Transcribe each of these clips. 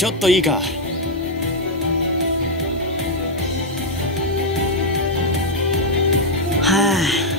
ちょっといいか？はあ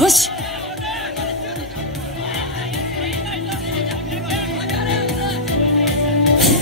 よし。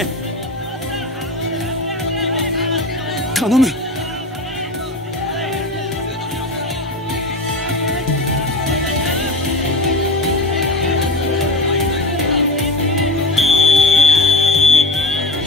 頼む。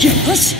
よし。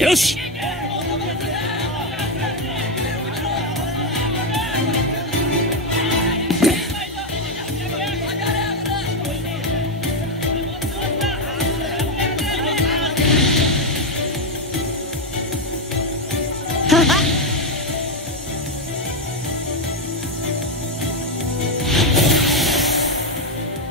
よし。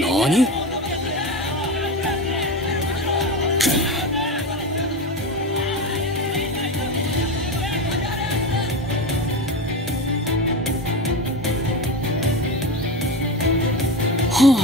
何？は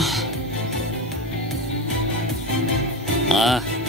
あ。ああ。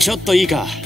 ちょっといいか？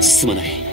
進まない。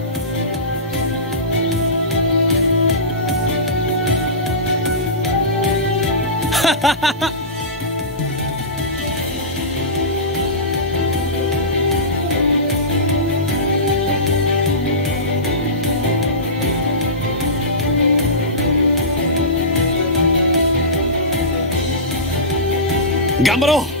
頑張ろう。